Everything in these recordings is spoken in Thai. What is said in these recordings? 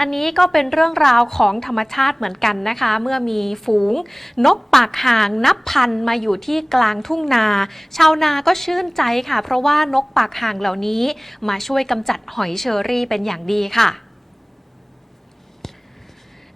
อันนี้ก็เป็นเรื่องราวของธรรมชาติเหมือนกันนะคะ เมื่อมีฝูง นกปากห่างนับพันมาอยู่ที่กลางทุ่งนา ชาวนาก็ชื่นใจค่ะ เพราะว่านกปากห่างเหล่านี้ มาช่วยกำจัดหอยเชอรี่เป็นอย่างดีค่ะ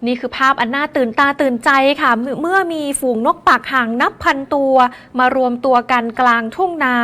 นี่คือภาพอันน่าตื่นตาตื่นใจค่ะ เมื่อมีฝูงนกปากห่างนับพันตัว มารวมตัวกันกลางทุ่งนา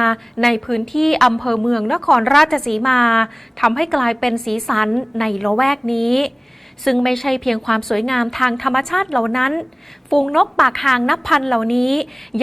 ในพื้นที่อำเภอเมืองนครราชสีมาทำให้กลายเป็นสีสันในละแวกนี้ ซึ่งไม่ใช่เพียงความสวยงามทางธรรมชาติเหล่านั้น ฝูงนกปากห่างนับพันเหล่านี้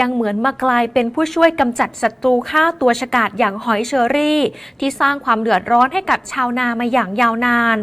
ยังเหมือนมากลายเป็นผู้ช่วยกำจัดศัตรูฆ่าตัวฉกาจอย่างหอยเชอรี่ ที่สร้างความเดือดร้อนให้กับชาวนามาอย่างยาวนาน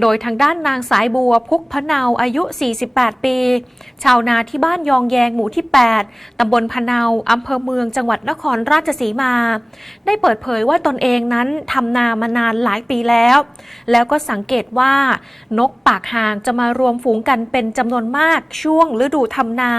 โดยทางด้านนางสายบัวพุกพะเนาอายุ 48 ปี ชาวนาที่บ้านยองแยงหมู่ที่ 8 ตำบลพะเนาอำเภอเมืองจังหวัดนครราชสีมา ได้เปิดเผยว่าตนเองนั้นทำนามานานหลายปีแล้ว แล้วก็สังเกตว่านกปากห่างจะมารวมฝูงกันเป็นจำนวนมากช่วงฤดูทำนา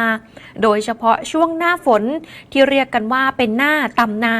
โดยเฉพาะช่วงหน้าฝนที่เรียกกันว่าเป็นหน้าตำนา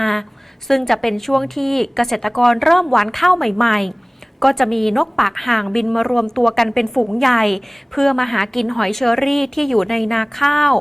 ซึ่งจะเป็นช่วงที่เกษตรกรเริ่มหวานข้าวใหม่ ๆ ก็จะมีนกปากห่างบินมารวมตัวกันเป็นฝูงใหญ่ เพื่อมาหากินหอยเชอรี่ที่อยู่ในนาข้าว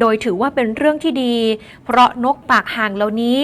โดยถือว่าเป็นเรื่องที่ดี เพราะนกปากห่างเหล่านี้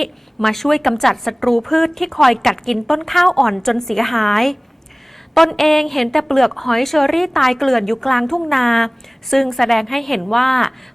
มาช่วยกำจัดศัตรูพืชที่คอยกัดกินต้นข้าวอ่อนจนเสียหาย ตนเองเห็นแต่เปลือกหอยเชอรี่ตายเกลื่อนอยู่กลางทุ่งนา ซึ่งแสดงให้เห็นว่า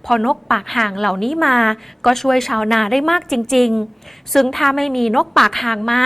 พอนกปากห่างเหล่านี้มา ก็ช่วยชาวนาได้มากจริง ๆ ซึ่งถ้าไม่มีนกปากห่างมา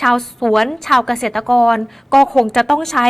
ชาวสวนชาวเกษตรกร ก็คงจะต้องใช้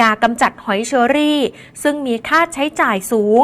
ยากำจัดหอยเชอรี่ ซึ่งมีค่าใช้จ่ายสูง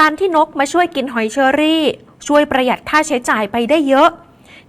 การที่นกมาช่วยกินหอยเชอรี่ ช่วยประหยัดค่าใช้จ่ายไปได้เยอะ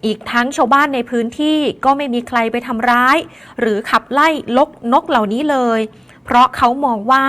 อีกทั้งชาวบ้านในพื้นที่ก็ไม่มีใครไปทำร้าย หรือขับไล่ลกนกเหล่านี้เลย เพราะเขามองว่า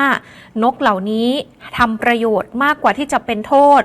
นกเหล่านี้ทำประโยชน์มากกว่าที่จะเป็นโทษ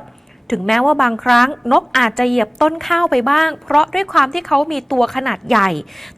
ถึงแม้ว่าบางครั้งนกอาจจะเหยียบต้นข้าวไปบ้าง เพราะด้วยความที่เขามีตัวขนาดใหญ่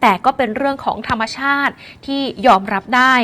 แต่ก็เป็นเรื่องของธรรมชาติที่ยอมรับได้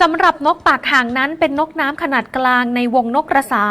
สำหรับนกปากห่างนั้นเป็นนกน้ำขนาดกลางในวงนกกระสา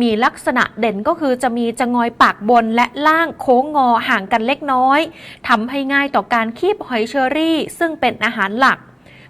มีลักษณะเด่นก็คือจะมีจะงอยปากบนและล่างโค้งงอห่างกันเล็กน้อยทำให้ง่ายต่อการคีบหอยเชอรี่ ซึ่งเป็นอาหารหลัก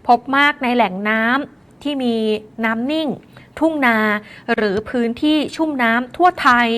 พบมากในแหล่งน้ำที่มีน้ำนิ่ง ทุ่งนา หรือพื้นที่ชุ่มน้ำทั่วไทย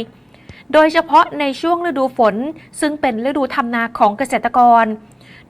โดยเฉพาะในช่วงฤดูฝน ซึ่งเป็นฤดูทำนาของเกษตรกร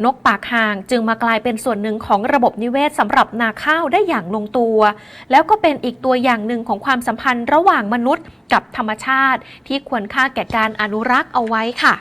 นกปากห่างจึงมากลายเป็นส่วนหนึ่งของระบบนิเวศสำหรับนาข้าวได้อย่างลงตัว แล้วก็เป็นอีกตัวอย่างหนึ่งของความสัมพันธ์ระหว่างมนุษย์กับธรรมชาติ ที่ควรค่าแก่การอนุรักษ์เอาไว้ค่ะ